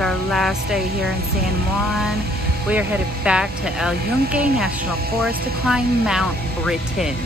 our last day here in San Juan. We are headed back to El Yunque National Forest to climb Mount Britton.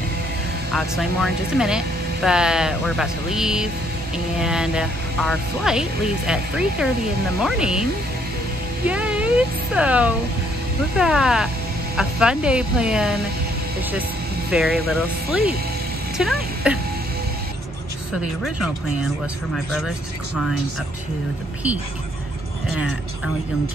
I'll explain more in just a minute, but we're about to leave and our flight leaves at 3.30 in the morning. Yay! So we've got a fun day plan. It's just very little sleep tonight. so the original plan was for my brothers to climb up to the peak at El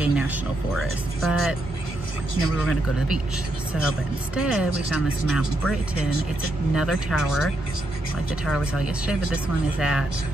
National Forest, but then we were gonna go to the beach. So, but instead we found this Mount Britton. It's another tower, like the tower we saw yesterday, but this one is at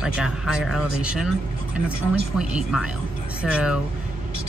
like a higher elevation and it's only 0.8 mile. So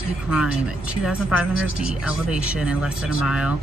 you climb 2,500 feet elevation in less than a mile,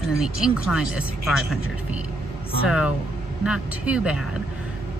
and then the incline is 500 feet. So not too bad.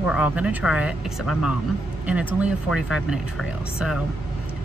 We're all gonna try it, except my mom, and it's only a 45 minute trail. So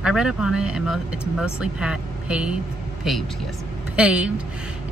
I read up on it, and mo it's mostly paved, paved, yes, paved,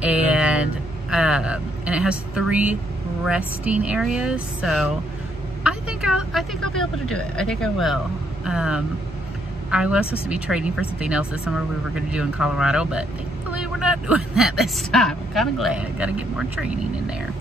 and um, and it has three resting areas. So I think I'll, I think I'll be able to do it. I think I will. Um, I was supposed to be training for something else this summer we were going to do in Colorado, but thankfully we're not doing that this time. I'm kind of glad. I got to get more training in there.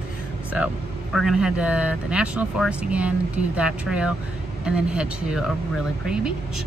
So we're going to head to the National Forest again, do that trail, and then head to a really pretty beach.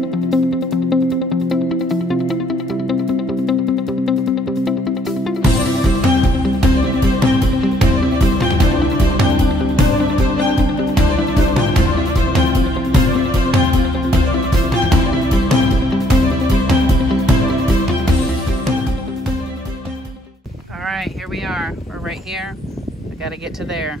There.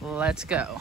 Let's go.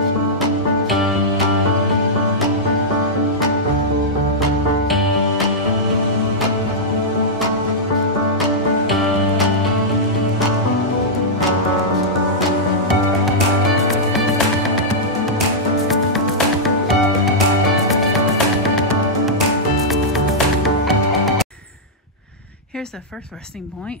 Here's the first resting point.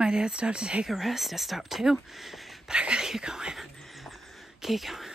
My dad stopped to take a rest. I stopped too, but I gotta keep going. Keep going.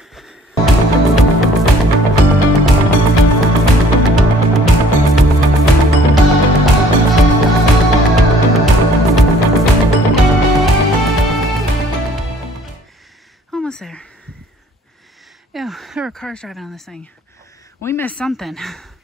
Cars driving on this thing. We missed something.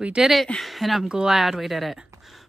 We did it, and I'm glad we did it.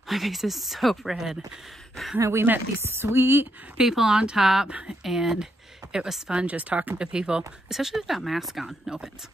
My face is so red. We met these sweet people on top, and it was fun just talking to people, especially without mask on, no offense.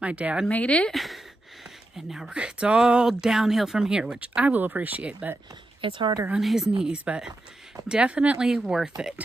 My dad made it, and now it's all downhill from here, which I will appreciate, but it's harder on his knees, but definitely worth it.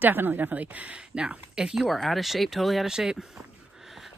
Definitely, definitely. Now, if you are out of shape, totally out of shape,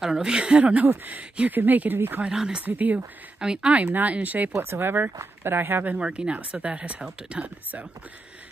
I don't know if you, I don't know if you can make it to be quite honest with you. I mean, I'm not in shape whatsoever, but I have been working out, so that has helped a ton. So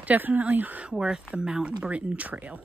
definitely worth the Mount Britton Trail.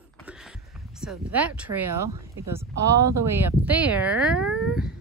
So that trail, it goes all the way up there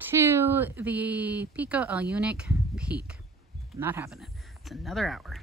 to the Pico El Yunque Peak. Not happening. It's another hour.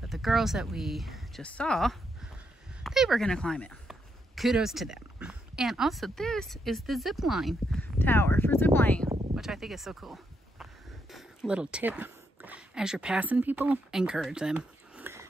But the girls that we just saw, they were going to climb it. Kudos to them. And also this is the zip line tower for zip lining, which I think is so cool. Little tip, as you're passing people, encourage them.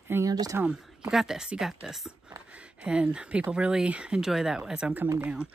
And you know, just tell them, you got this, you got this. And people really enjoy that as I'm coming down.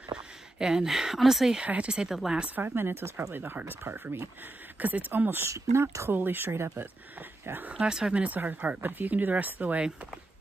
And honestly, I had to say the last five minutes was probably the hardest part for me because it's almost not totally straight up, but yeah, last five minutes is the hardest part. But if you can do the rest of the way,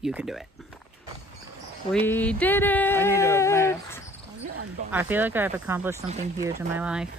you can do it. We did it! I need a mask. I feel like I've accomplished something huge in my life.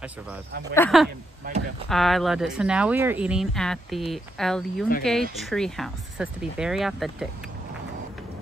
I survived. I'm waiting I loved it. So now we are eating at the El Yunque Treehouse. It says to be very authentic.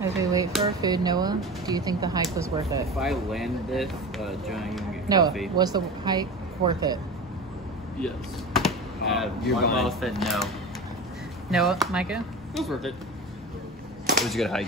As we wait for our food, Noah, do you think the hike was worth it? If I landed this uh, during Noah, was the hike worth it? Yes. Uh, your mom said no. Noah, Micah? It was worth it. It was a good hike.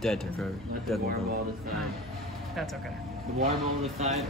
Yes. Dead took forever. Let the Dead water one. ball decide. That's okay. The water ball decide.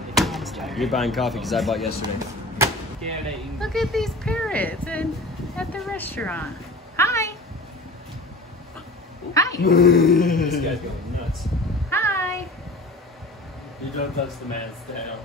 You're buying coffee because I bought yesterday. Look at these parrots and at the restaurant. Hi. Hi. this guy's going nuts. Hi. You don't touch the man's tail.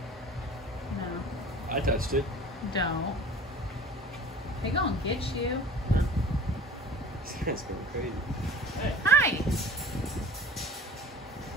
No, I touched it. don't. They gonna get you. This guy's going crazy. Hi.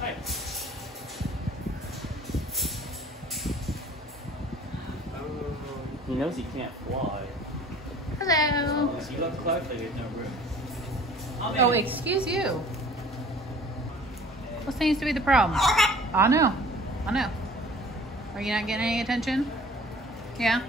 Hi. He knows he can't fly. Hello. Does he love clouds? Like, there's no room. Oh, excuse you. What seems to be the problem? I know. I know. Are you not getting any attention? Yeah?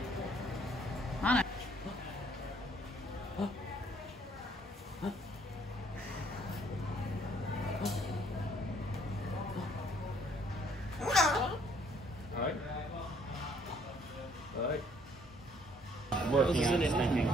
Working on his thinking.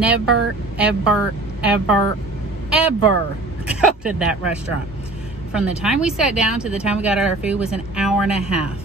Never, ever, ever, ever go to that restaurant. From the time we sat down to the time we got our food was an hour and a half.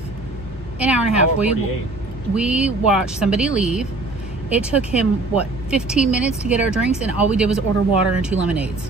An hour and a half. Hour we we watched somebody leave. It took him what 15 minutes to get our drinks, and all we did was order water and two lemonades.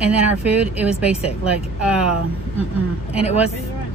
And then our food, it was basic, like uh, mm-mm. and it was,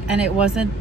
and it wasn't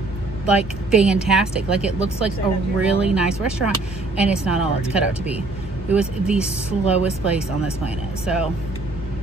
like fantastic. Like it looks like a really nice restaurant, and it's not all it's cut out to be. It was the slowest place on this planet. So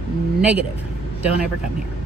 negative. Don't ever come here.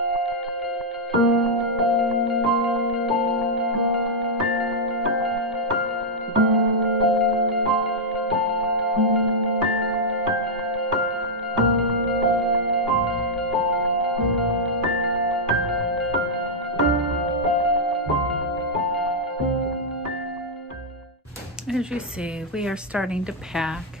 You see, we are starting to pack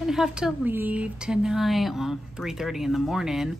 and have to leave tonight. Well, 3.30 in the morning.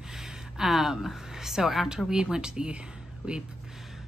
Um, so after we went to the, we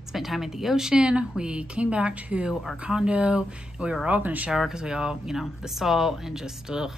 spent time at the ocean. We came back to our condo. We were all to shower because we all, you know, the salt and just, ugh,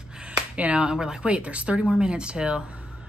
you know, and we're like, wait, there's 30 more minutes till,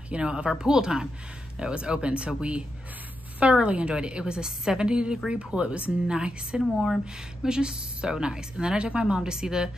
you know, of our pool time that was open. So we thoroughly enjoyed it. It was a 70 degree pool. It was nice and warm. It was just so nice. And then I took my mom to see the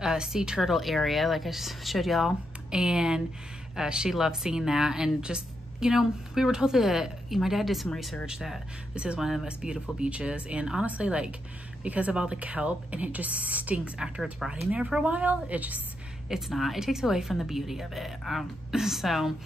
uh, sea turtle area, like I showed y'all. And uh, she loved seeing that. And just, you know, we were told that, you know, my dad did some research that this is one of the most beautiful beaches. And honestly, like, because of all the kelp and it just stinks after it's rotting there for a while, it just, it's not. It takes away from the beauty of it. Um, so,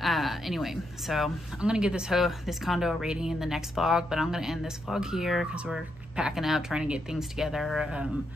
uh, anyway, so I'm gonna give this ho this condo a rating in the next vlog, but I'm gonna end this vlog here because we're packing up, trying to get things together. Um,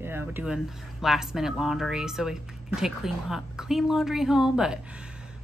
yeah, we're doing last minute laundry, so we can take clean clean laundry home. But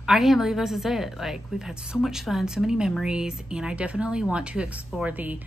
I can't believe this is it. Like we've had so much fun, so many memories, and I definitely want to explore the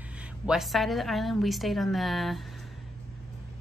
west side of the island. We stayed on the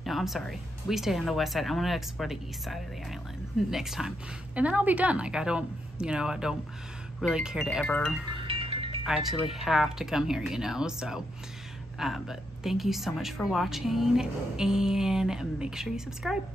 no, I'm sorry. We stay on the west side. I want to explore the east side of the island next time. And then I'll be done. Like, I don't, you know, I don't really care to ever I actually have to come here, you know? So, um, but thank you so much for watching and make sure you subscribe.